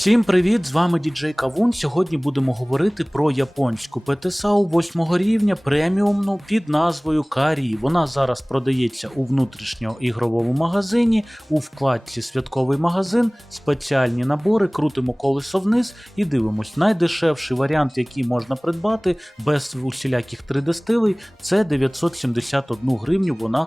Всім привіт! З вами діджей Кавун. Сьогодні будемо говорити про японську ПТСАУ 8 рівня преміумну під назвою Карі. Вона зараз продається у внутрішньоігровому магазині, у вкладці Святковий магазин, спеціальні набори, крутимо колесо вниз і дивимось. Найдешевший варіант, який можна придбати без усіляких 3D-стилей, це 971 гривню. Вона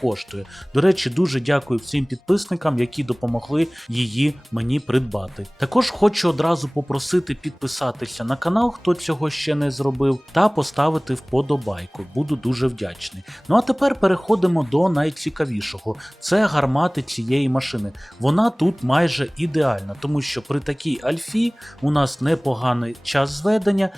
коштує. До речі, дуже дякую всім підписникам, які допомогли її мені придбати. Також хочу одразу попросити підписатися на канал, хто цього ще не зробив, та поставити вподобайку. Буду дуже вдячний. Ну а тепер переходимо до найцікавішого: це гармати цієї машини. Вона тут майже ідеальна, тому що при такій альфі у нас непоганий час зведення,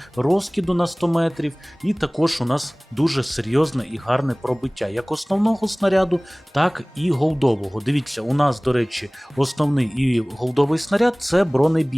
розкиду на 100 метрів, і також у нас дуже серйозне і гарне пробиття як основного снаряду, так і голдового. Дивіться, у нас, до речі, основний і голдовий снаряд це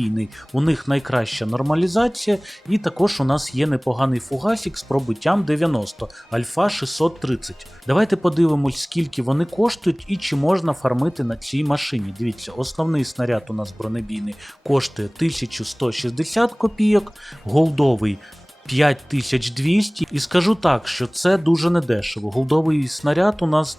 бронебійний. У них найкраща нормалізація, і також у нас є непоганий фугасік з пробиттям 90, альфа 630. Давайте подивимось, скільки вони коштують і чи можна фармити на цій машині. Дивіться, основний снаряд у нас бронебійний коштує 1160 копійок, голдовий 5200. І скажу так, що це дуже недешево. Голдовий снаряд у нас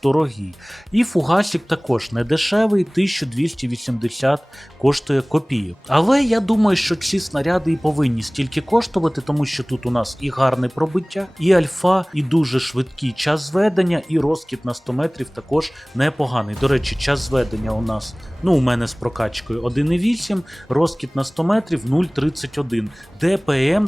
дорогий. І фугасик також недешевий, 1280 коштує копійок. Але я думаю, що ці снаряди і повинні стільки коштувати, тому що тут у нас і гарне пробиття, і альфа, і дуже швидкий час зведення, і розкид на 100 метрів також непоганий. До речі, час зведення у нас, ну у мене з прокачкою 1,8, розкид на 100 метрів 0,31. ДПМ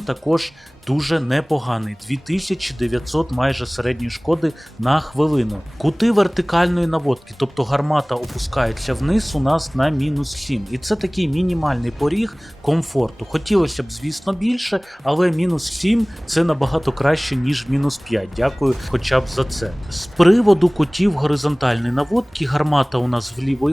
також дуже непоганий. 2900 майже середньої шкоди на хвилину. Кути вертикальної наводки, тобто гармата опускається вниз у нас на мінус 7. І це такий мінімальний поріг комфорту. Хотілося б, звісно, більше, але мінус 7 це набагато краще, ніж мінус 5. Дякую хоча б за це. З приводу кутів горизонтальної наводки, гармата у нас вліво і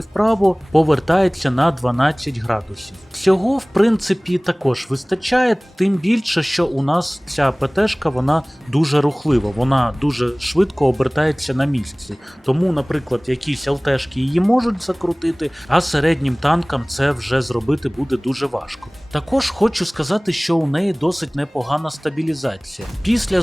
вправо повертається на 12 градусів. Цього, в принципі, також вистачає, тим більше, що у нас ця ПТшка вона дуже рухлива, вона дуже швидко обертається на місці. Тому, наприклад, якісь ЛТшки її можуть закрутити, а середнім танкам це вже зробити буде дуже важко. Також хочу сказати, що у неї досить непогана стабілізація. Після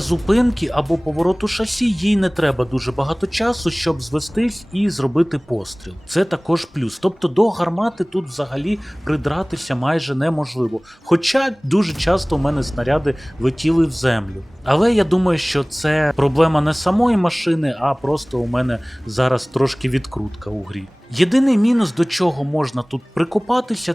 зупинки або повороту шасі їй не треба дуже багато часу, щоб звестись і зробити постріл. Це також плюс. Тобто до гармати тут взагалі придратися майже неможливо. Хоча дуже часто у мене снаряди летіли в землю. Але я думаю, що це проблема не самої машини, а просто у мене зараз трошки відкрутка у грі. Єдиний мінус, до чого можна тут прикопатися,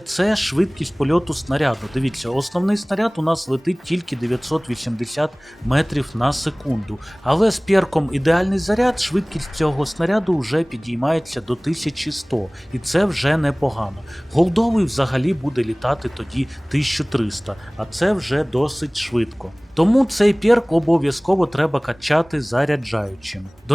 це швидкість польоту снаряду. Дивіться, основний снаряд у нас летить тільки 980 метрів на секунду. Але з перком ідеальний заряд, швидкість цього снаряду вже підіймається до 1100, і це вже непогано. Голдовий взагалі буде літати тоді 1300, а це вже досить швидко. Тому цей перк обов'язково треба качати заряджаючим. До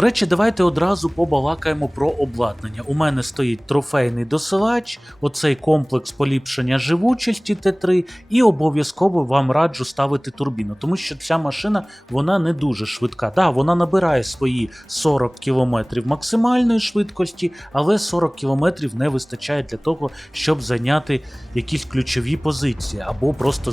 речі, давайте одразу побалакаємо про обладнання. У мене стоїть трофейний досилач, оцей комплекс поліпшення живучості Т3, і обов'язково вам раджу ставити турбіну, тому що ця машина вона не дуже швидка. Да, вона набирає свої 40 км максимальної швидкості, але 40 км не вистачає для того, щоб зайняти якісь ключові позиції або просто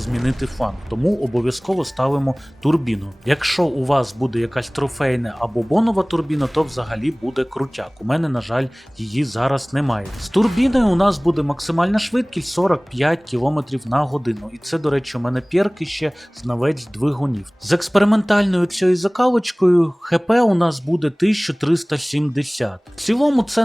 змінити фланг. Тому обов'язково ставимо турбіну. Якщо у вас буде якась трофейна або бонова турбіна, то взагалі буде крутяк. У мене, на жаль, її зараз немає. З турбіною у нас буде максимальна швидкість 45 км на годину. І це, до речі, у мене перки ще знавець двигунів. З експериментальною цією закалочкою ХП у нас буде 1370. В цілому це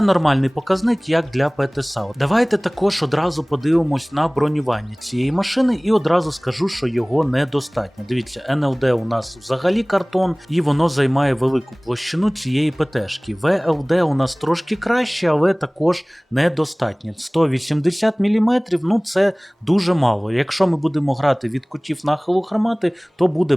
нормальний показник, як для ПТСАУ. Давайте також одразу подивимось на бронювання цієї машини і одразу скажу, що його недостатньо. Дивіться, НЛД у нас взагалі картон, і воно займає велику площину цієї ПТшки. ВЛД у нас трошки краще, але також недостатньо. 180 мм, ну це дуже мало. Якщо ми будемо грати від кутів нахилу гармати, то буде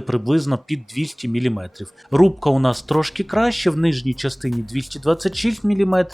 приблизно під 200 мм. Рубка у нас трошки краще, в нижній частині 226 мм,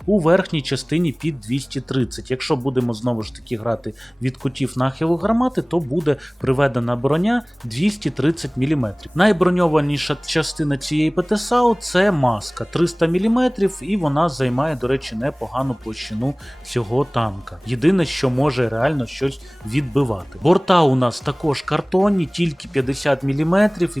у верхній частині під 230. Якщо будемо знову ж таки грати від кутів нахилу гармати, то буде приведена броня 230 30 мм. Найброньованіша частина цієї ПТСАУ це маска 300 мм, і вона займає, до речі, непогану площину цього танка. Єдине, що може реально щось відбивати. Борта у нас також картонні, тільки 50 мм, і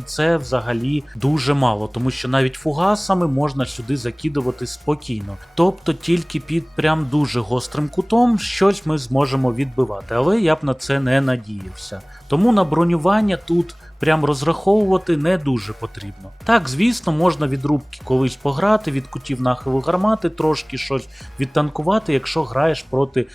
це взагалі дуже мало, тому що навіть фугасами можна сюди закидувати спокійно. Тобто тільки під прям дуже гострим кутом щось ми зможемо відбивати, але я б на це не надіявся. Тому на бронювання тут прям розраховувати не дуже потрібно. Так, звісно, можна від рубки колись пограти, від кутів нахилу гармати, трошки щось відтанкувати, якщо граєш проти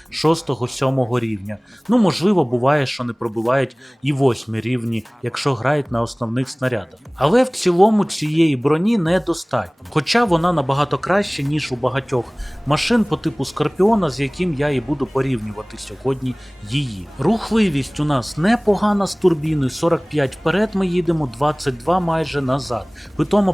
6-7 рівня. Ну, можливо, буває, що не пробивають і 8 рівні, якщо грають на основних снарядах. Але в цілому цієї броні недостатньо. Хоча вона набагато краще, ніж у багатьох машин по типу Скорпіона, з яким я і буду порівнювати сьогодні її. Рухливість у нас непогана з турбіною 45 вперед ми їдемо, 22 майже назад. Питома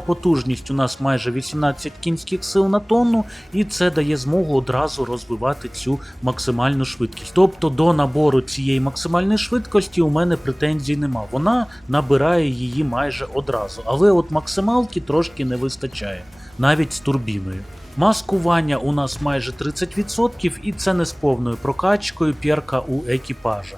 потужність у нас майже 18 кінських сил на тонну, і це дає змогу одразу розвивати цю максимальну швидкість. Тобто до набору цієї максимальної швидкості у мене претензій нема. Вона набирає її майже одразу. Але от максималки трошки не вистачає, навіть з турбіною. Маскування у нас майже 30%, і це не з повною прокачкою пірка у екіпажа.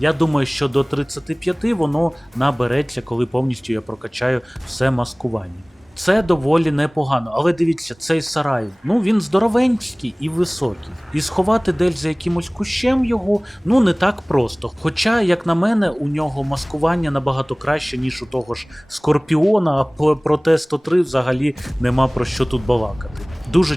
Я думаю, що до 35 воно набереться, коли повністю я прокачаю все маскування. Це доволі непогано, але дивіться, цей сарай, ну він здоровенький і високий. І сховати десь за якимось кущем його, ну не так просто. Хоча, як на мене, у нього маскування набагато краще, ніж у того ж Скорпіона, а про Т-103 взагалі нема про що тут балакати. Дуже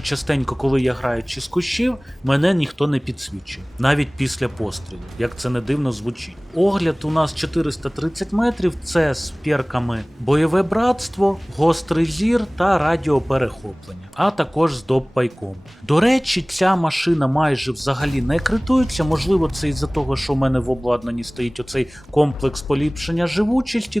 частенько, коли я граючи з кущів, мене ніхто не підсвічує, навіть після пострілу, як це не дивно звучить. Огляд у нас 430 метрів, це з перками бойове братство, гострий зір та радіоперехоплення, а також з доп-пайком. До речі, ця машина майже взагалі не критується. Можливо, це із-за того, що в мене в обладнанні стоїть оцей комплекс поліпшення живучості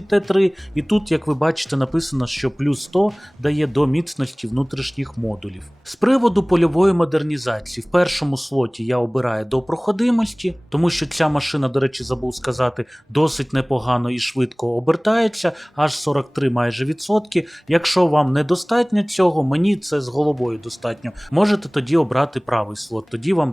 Т3, і тут, як ви бачите, написано, що плюс 100 дає до міцності внутрішніх модулів. З приводу польової модернізації, в першому слоті я обираю до проходимості, тому що ця машина, до речі, забув сказати, досить непогано і швидко обертається, аж 43 майже відсотки. Якщо вам недостатньо цього, мені це з головою достатньо. Можете тоді обрати правий слот, тоді вам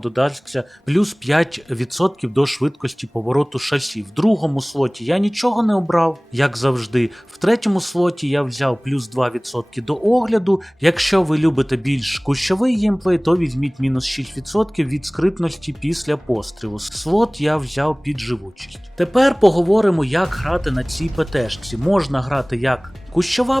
додасться плюс 5% до швидкості повороту шасі. В другому слоті я нічого не обрав, як завжди. В третьому слоті я взяв плюс 2% до огляду. Якщо ви любите більш кущовий геймплей, то візьміть мінус 6% від скрипності після пострілу. Слот я взяв під живучість. Тепер поговоримо, як грати на цій ПТшці. Можна грати як Кущова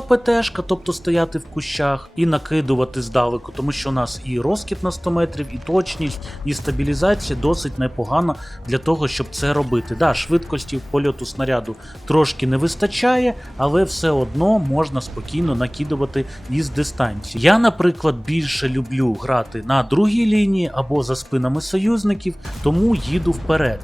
ПТшка, тобто стояти в кущах і накидувати здалеку, тому що у нас і розкид на 100 метрів, і точність, і стабілізація досить непогана для того, щоб це робити. Да, швидкості польоту снаряду трошки не вистачає, але все одно можна спокійно накидувати із дистанції. Я, наприклад, більше люблю грати на другій лінії або за спинами союзників, тому їду вперед.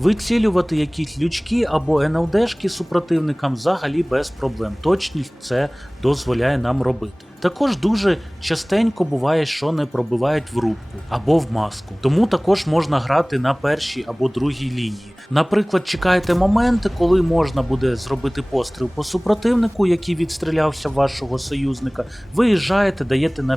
Вицілювати якісь лючки або НЛДшки супротивникам взагалі без проблем. Точність це дозволяє нам робити. Також дуже частенько буває, що не пробивають в рубку або в маску. Тому також можна грати на першій або другій лінії. Наприклад, чекаєте моменти, коли можна буде зробити постріл по супротивнику, який відстрілявся вашого союзника. Виїжджаєте, даєте на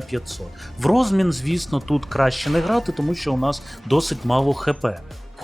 500. В розмін, звісно, тут краще не грати, тому що у нас досить мало ХП.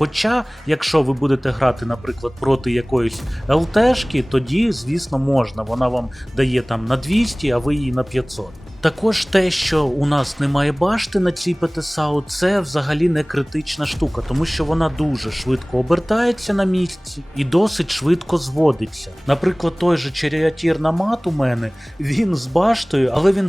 Хоча, якщо ви будете грати, наприклад, проти якоїсь ЛТшки, тоді, звісно, можна. Вона вам дає там на 200, а ви її на 500. Також те, що у нас немає башти на цій ПТСАУ, це взагалі не критична штука, тому що вона дуже швидко обертається на місці і досить швидко зводиться. Наприклад, той же Черіатір Намат у мене, він з баштою, але він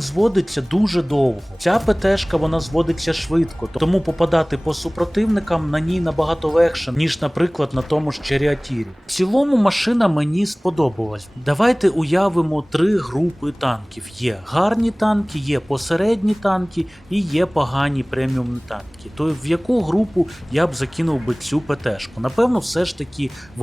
зводиться дуже довго. Ця ПТшка вона зводиться швидко, тому попадати по супротивникам на ній набагато легше, ніж, наприклад, на тому ж Черіатірі. В цілому машина мені сподобалась. Давайте уявимо три групи танків: є гарні танки танки, є посередні танки і є погані преміумні танки. То в яку групу я б закинув би цю ПТшку? Напевно, все ж таки в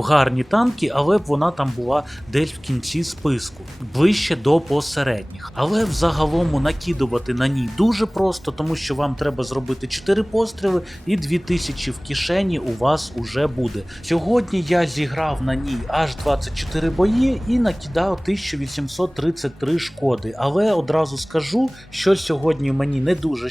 гарні танки, але б вона там була десь в кінці списку, ближче до посередніх. Але взагалом накидувати на ній дуже просто, тому що вам треба зробити 4 постріли і 2000 в кишені у вас уже буде. Сьогодні я зіграв на ній аж 24 бої і накидав 1833 шкоди. Але одразу скажу, що сьогодні мені не дуже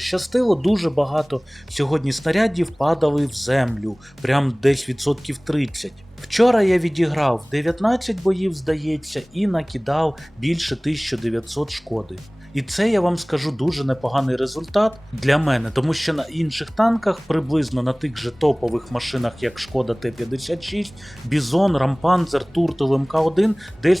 щастило, дуже багато сьогодні снарядів падали в землю, прям десь відсотків 30. Вчора я відіграв 19 боїв, здається, і накидав більше 1900 шкоди. І це я вам скажу дуже непоганий результат для мене, тому що на інших танках, приблизно на тих же топових машинах, як Шкода Т-56, Бізон, Рампанзер, Туртл МК1, десь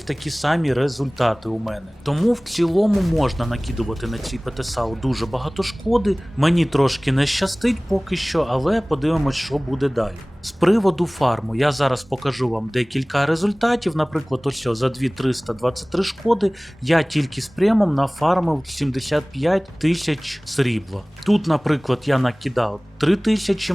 такі самі результати у мене. Тому в цілому можна накидувати на цій ПТСАУ дуже багато шкоди. Мені трошки не щастить поки що, але подивимось, що буде далі. З приводу фарму я зараз покажу вам декілька результатів. Наприклад, ось за 2323 шкоди я тільки з премом нафармив 75 тисяч срібла. Тут, наприклад, я накидав 3 тисячі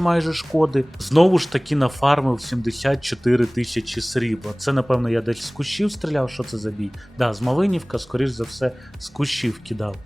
майже шкоди, знову ж таки нафармив 74 тисячі срібла. Це, напевно, я десь з кущів стріляв, що це за бій? Да, з Малинівка, скоріш за все, з кущів кидав.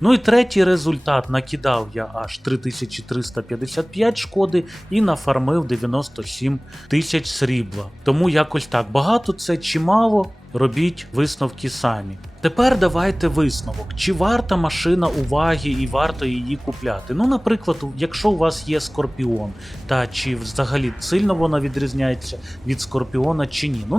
Ну і третій результат накидав я аж 3355 шкоди і нафармив 97 тисяч срібла. Тому якось так багато це чи мало, робіть висновки самі. Тепер давайте висновок, чи варта машина уваги і варто її купляти. Ну, наприклад, якщо у вас є Скорпіон, та чи взагалі сильно вона відрізняється від Скорпіона чи ні. Ну,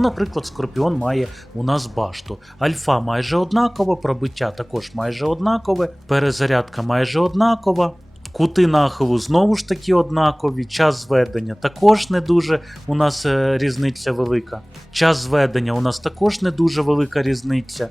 наприклад, Скорпіон має у нас башту. Альфа майже однакова, пробиття також майже однакове, перезарядка майже однакова. Кути нахилу знову ж таки однакові, час зведення також не дуже у нас е, різниця велика. Час зведення у нас також не дуже велика різниця.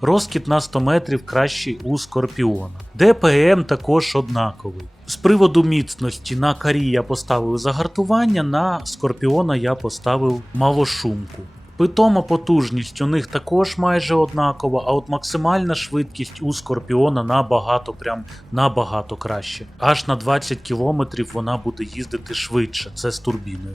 Розкіт на 100 метрів кращий у Скорпіона. ДПМ також однаковий. З приводу міцності на карі я поставив загартування, на Скорпіона я поставив малошумку. Питома потужність у них також майже однакова, а от максимальна швидкість у Скорпіона набагато, прям набагато краще. Аж на 20 км вона буде їздити швидше, це з турбіною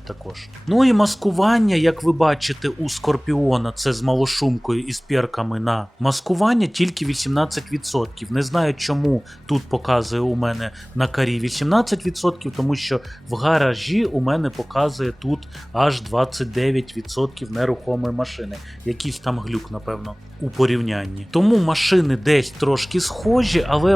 також. Ну і маскування, як ви бачите, у Скорпіона це з малошумкою і з перками на маскування тільки 18%. Не знаю, чому тут показує у мене на карі 18%, тому що в гаражі у мене показує тут аж 29% нерухомої машини. Якийсь там глюк, напевно, у порівнянні. Тому машини десь трошки схожі, але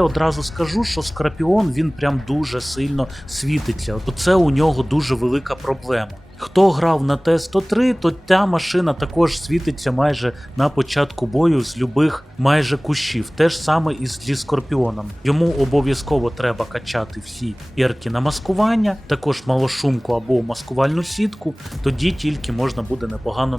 одразу скажу, що Скрапіон він прям дуже сильно світиться. Оце у нього дуже велика проблема. Хто грав на Т-103, то та машина також світиться майже на початку бою з любих майже кущів. Те ж саме і зі Скорпіоном. Йому обов'язково треба качати всі перки на маскування, також малошумку або маскувальну сітку, тоді тільки можна буде непогано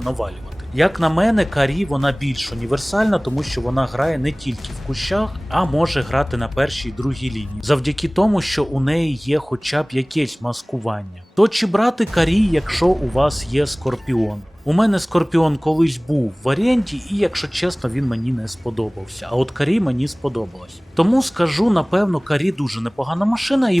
навалювати. Як на мене, Карі вона більш універсальна, тому що вона грає не тільки в кущах, а може грати на першій і другій лінії, завдяки тому, що у неї є хоча б якесь маскування. То чи брати Карі, якщо у вас є Скорпіон? У мене Скорпіон колись був в оренді, і якщо чесно, він мені не сподобався. А от Карі мені сподобалось. Тому скажу, напевно, Карі дуже непогана машина, і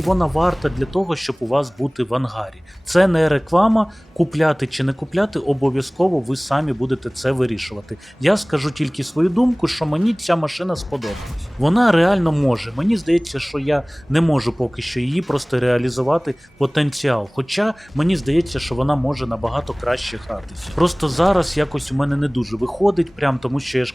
вона варта для того, щоб у вас бути в ангарі. Це не реклама, купляти чи не купляти, обов'язково ви самі будете це вирішувати. Я скажу тільки свою думку, що мені ця машина сподобалась. Вона реально може. Мені здається, що я не можу поки що її просто реалізувати потенціал. Хоча мені здається, що вона може набагато краще гратися. Просто зараз якось у мене не дуже виходить, прям тому що я ж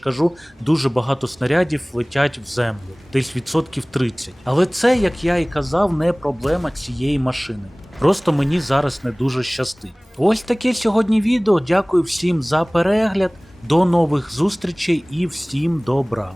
кажу, дуже багато снарядів летять в землю, десь відсотків 30. Але це, як я і казав, не проблема цієї машини. Просто мені зараз не дуже щастить. Ось таке сьогодні відео. Дякую всім за перегляд. До нових зустрічей і всім добра.